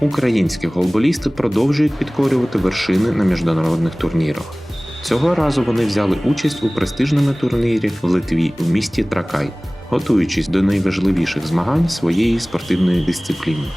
Українські голболісти продовжують підкорювати вершини на міжнародних турнірах. Цього разу вони взяли участь у престижному турнірі в Литві у місті Тракай, готуючись до найважливіших змагань своєї спортивної дисципліни.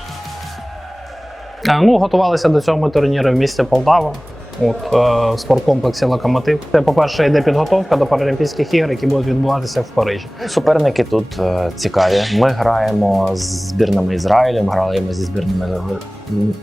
Ну, готувалися до цього турніру в місті Полтава. От е, в спорткомплексі Локомотив. Це, по-перше, йде підготовка до Паралімпійських ігор, які будуть відбуватися в Парижі. Суперники тут е, цікаві. Ми граємо з збірними Ізраїлем, граємо зі збірними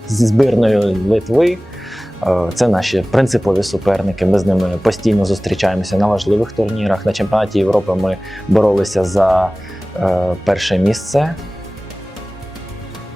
зі збірною Литви. Е, Це наші принципові суперники. Ми з ними постійно зустрічаємося на важливих турнірах. На чемпіонаті Європи ми боролися за е, перше місце.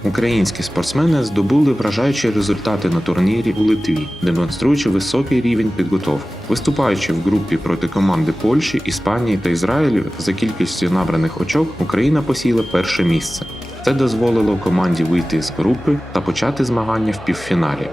Українські спортсмени здобули вражаючі результати на турнірі у Литві, демонструючи високий рівень підготовки. Виступаючи в групі проти команди Польщі, Іспанії та Ізраїлю за кількістю набраних очок, Україна посіла перше місце. Це дозволило команді вийти з групи та почати змагання в півфіналі.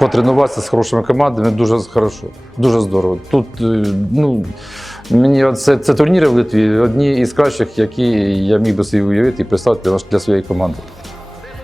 потренуватися з хорошими командами дуже хорошо, дуже здорово. Тут е, ну, мені це, це турніри в Литві одні із кращих, які я міг би собі уявити і представити для своєї команди.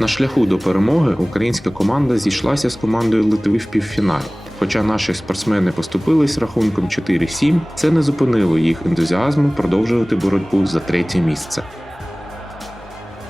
На шляху до перемоги українська команда зійшлася з командою Литви в півфіналі. Хоча наші спортсмени поступились рахунком 4-7, це не зупинило їх ентузіазму продовжувати боротьбу за третє місце.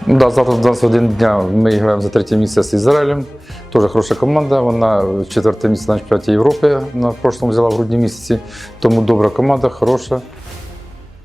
Да, завтра в 21 дня ми граємо за третє місце з Ізраїлем. Дуже хороша команда. Вона четверте місце на чемпіонаті Європи на прошлому взяла в грудні місяці. Тому добра команда, хороша.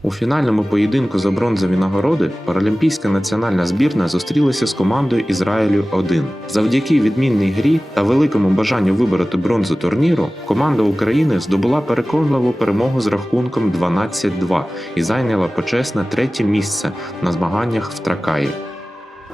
У фінальному поєдинку за бронзові нагороди паралімпійська національна збірна зустрілася з командою Ізраїлю 1 Завдяки відмінній грі та великому бажанню вибороти бронзу турніру, команда України здобула переконливу перемогу з рахунком 12-2 і зайняла почесне третє місце на змаганнях в Тракаї.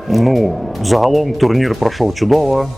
Ну, загалом турнір пройшов чудово,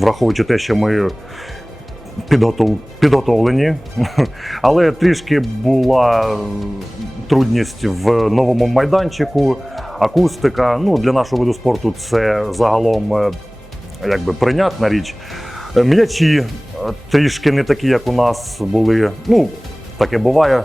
враховуючи те, що ми підготов... підготовлені. Але трішки була трудність в новому майданчику, акустика. Ну, для нашого виду спорту це загалом е, якби прийнятна річ. Е, М'ячі е, трішки не такі, як у нас були. Ну, таке буває.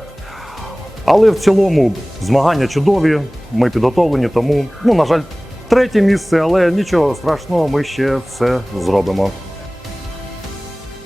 Але в цілому змагання чудові, ми підготовлені, тому, ну, на жаль, третє місце, але нічого страшного, ми ще все зробимо.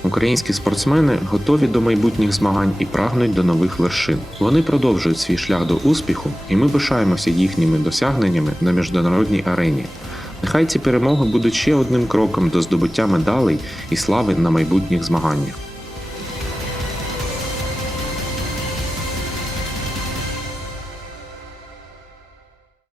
Українські спортсмени готові до майбутніх змагань і прагнуть до нових вершин. Вони продовжують свій шлях до успіху, і ми пишаємося їхніми досягненнями на міжнародній арені. Нехай ці перемоги будуть ще одним кроком до здобуття медалей і слави на майбутніх змаганнях.